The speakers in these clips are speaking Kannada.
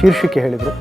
ಶೀರ್ಷಿಕೆ ಹೇಳಿದರು.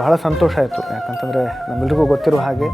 ಬಹಳ ಸಂತೋಷ ಆಯಿತು. ಯಾಕಂತಂದರೆ ನಮ್ಮೆಲ್ರಿಗೂ ಗೊತ್ತಿರುವ ಹಾಗೆ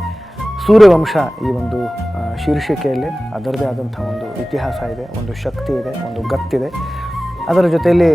ಸೂರ್ಯವಂಶ ಈ ಒಂದು ಶೀರ್ಷಿಕೆಯಲ್ಲಿ ಅದರದೇ ಆದಂಥ ಒಂದು ಇತಿಹಾಸ ಇದೆ, ಒಂದು ಶಕ್ತಿ ಇದೆ, ಒಂದು ಗತ್ತಿದೆ. ಅದರ ಜೊತೆಯಲ್ಲಿ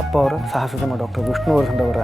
ಅಪ್ಪ ಅವರ ಸಾಹಸದಮ್ಮ ಡಾಕ್ಟರ್ ವಿಷ್ಣುವರ್ಧನ್ ಅವರ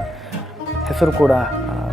ಹೆಸರು ಕೂಡ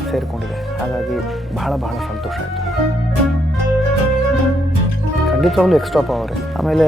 ಸೇರಿಕೊಂಡಿದೆ. ಹಾಗಾಗಿ ಬಹಳ ಬಹಳ ಸಂತೋಷ ಆಯಿತು. ಖಂಡಿತವಾಗ್ಲೂ ಎಕ್ಸ್ಟ್ರಾ ಪವರ್ ಆಮೇಲೆ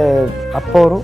ಅಪ್ಪ ಅವರು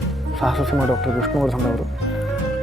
ಸಿಂಹ ಡಾಕ್ಟರ್ ವಿಷ್ಣುವರ್ಧನ್ ಅವರು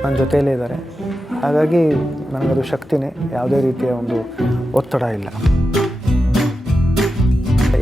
ನನ್ನ ಜೊತೆಯಲ್ಲೇ ಇದ್ದಾರೆ. ಹಾಗಾಗಿ ನನಗದು ಶಕ್ತಿನೇ ಯಾವುದೇ ರೀತಿಯ ಒಂದು ಒತ್ತಡ ಇಲ್ಲ.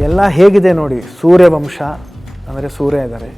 ಎಲ್ಲ ಹೇಗಿದೆ ನೋಡಿ, ಸೂರ್ಯವಂಶ, ಅಂದರೆ ಸೂರ್ಯ ಇದ್ದಾರೆ.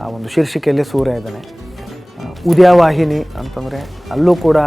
ಆ ಒಂದು ಶೀರ್ಷಿಕೆಯಲ್ಲಿ ಸೂರ್ಯ ಇದ್ದಾನೆ. ಉದಯವಾಹಿನಿ ಅಂತಂದರೆ ಅಲ್ಲೂ ಕೂಡ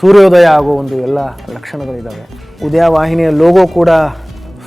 ಸೂರ್ಯೋದಯ ಆಗೋ ಒಂದು ಎಲ್ಲ ಲಕ್ಷಣಗಳಿದ್ದಾವೆ. ಉದಯವಾಹಿನಿಯ ಲೋಗೋ ಕೂಡ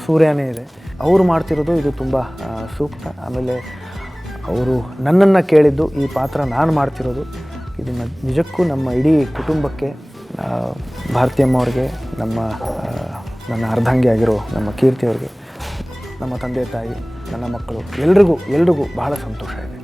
ಸೂರ್ಯನೇ ಇದೆ. ಅವರು ಮಾಡ್ತಿರೋದು ಇದು ತುಂಬ ಸೂಕ್ತ. ಆಮೇಲೆ ಅವರು ನನ್ನನ್ನು ಕೇಳಿದ್ದು ಈ ಪಾತ್ರ ನಾನು ಮಾಡ್ತಿರೋದು. ಇದನ್ನು ನಿಜಕ್ಕೂ ನಮ್ಮ ಇಡೀ ಕುಟುಂಬಕ್ಕೆ ಭಾರತೀಯಮ್ಮ ಅವ್ರಿಗೆ ನಮ್ಮ ನನ್ನ ಅರ್ಧಂಗಿ ಆಗಿರೋ ನಮ್ಮ ಕೀರ್ತಿ ಅವ್ರಿಗೆ, ನಮ್ಮ ತಂದೆ ತಾಯಿ, ನನ್ನ ಮಕ್ಕಳು, ಎಲ್ರಿಗೂ ಎಲ್ರಿಗೂ ಬಹಳ ಸಂತೋಷ ಇದೆ.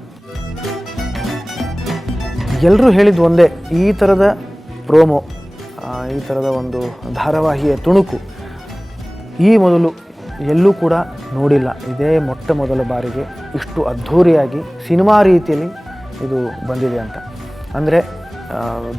ಎಲ್ಲರೂ ಹೇಳಿದ್ದು ಒಂದೇ, ಈ ಥರದ ಪ್ರೋಮೋ ಈ ಥರದ ಒಂದು ಧಾರಾವಾಹಿಯ ತುಣುಕು, ಈ ಮೊದಲು ಎಲ್ಲೂ ಕೂಡ ನೋಡಿಲ್ಲ. ಇದೇ ಮೊಟ್ಟ ಮೊದಲ ಬಾರಿಗೆ ಇಷ್ಟು ಅದ್ಧೂರಿಯಾಗಿ ಸಿನಿಮಾ ರೀತಿಯಲ್ಲಿ ಇದು ಬಂದಿದೆ ಅಂತ. ಅಂದರೆ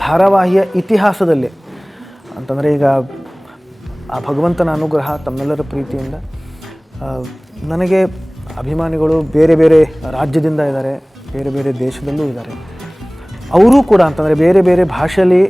ಧಾರಾವಾಹಿಯ ಇತಿಹಾಸದಲ್ಲಿ. ಅಂತಂದರೆ ಈಗ ಆ ಭಗವಂತನ ಅನುಗ್ರಹ ತಮ್ಮೆಲ್ಲರ ಪ್ರೀತಿಯಿಂದ ನನಗೆ ಅಭಿಮಾನಿಗಳು ಬೇರೆ ಬೇರೆ ರಾಜ್ಯದಿಂದ ಇದ್ದಾರೆ, ಬೇರೆ ಬೇರೆ ದೇಶದಲ್ಲೂ ಇದ್ದಾರೆ. ಅವರೂ ಕೂಡ ಅಂತಂದರೆ ಬೇರೆ ಬೇರೆ ಭಾಷೆಯಲ್ಲಿ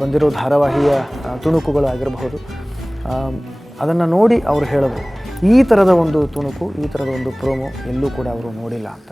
ಬಂದಿರೋ ಧಾರಾವಾಹಿಯ ತುಣುಕುಗಳು ಆಗಿರಬಹುದು. ಅದನ್ನು ನೋಡಿ ಅವರು ಹೇಳಬಹುದು ಈ ಥರದ ಒಂದು ತುಣುಕು, ಈ ಥರದ ಒಂದು ಪ್ರೋಮೋ ಎಲ್ಲೂ ಕೂಡ ಅವರು ನೋಡಿಲ್ಲ ಅಂತ.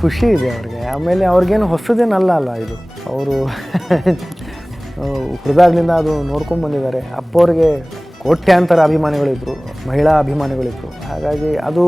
ಖುಷಿ ಇದೆ ಅವ್ರಿಗೆ. ಆಮೇಲೆ ಅವ್ರಿಗೇನು ಹೊಸದೇನಲ್ಲ ಅಲ್ಲ ಇದು? ಅವರು ಹುಡುಗಾಗ್ಲಿಂದ ಅದು ನೋಡ್ಕೊಂಡು ಬಂದಿದ್ದಾರೆ. ಅಪ್ಪವ್ರಿಗೆ ಕೋಟ್ಯಾಂತರ ಅಭಿಮಾನಿಗಳಿದ್ರು, ಮಹಿಳಾ ಅಭಿಮಾನಿಗಳಿದ್ರು. ಹಾಗಾಗಿ ಅದು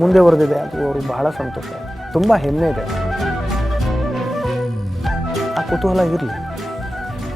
ಮುಂದೆ ಬರೆದಿದೆ ಅದು ಅವರು ಬಹಳ ಸಂತೋಷ. ತುಂಬ ಹೆಮ್ಮೆ ಇದೆ. ಆ ಕುತೂಹಲ ಇರಲಿ.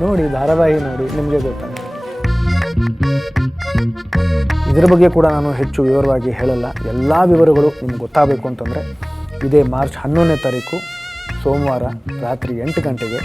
ನೋಡಿ, ಧಾರಾವಾಹಿ ನೋಡಿ, ನಿಮಗೆ ಗೊತ್ತಾಗುತ್ತೆ ಇದರ ಬಗ್ಗೆ ಕೂಡ ನಾನು ಹೆಚ್ಚು ವಿವರವಾಗಿ ಹೇಳಲ್ಲ. ಎಲ್ಲ ವಿವರಗಳು ನಿಮ್ಗೆ ಗೊತ್ತಾಗಬೇಕು ಅಂತಂದರೆ ಇದೇ ಮಾರ್ಚ್ ಹನ್ನೊಂದನೇ ತಾರೀಕು, ಸೋಮವಾರ ರಾತ್ರಿ ಎಂಟು ಗಂಟೆಗೆ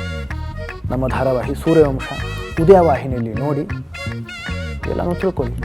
ನಮ್ಮ ಧಾರಾವಾಹಿ ಸೂರ್ಯವಂಶ ಉದಯವಾಹಿನಿಯಲ್ಲಿ ನೋಡಿ ಎಲ್ಲನೂ ತಿಳ್ಕೊಳ್ಳಿ.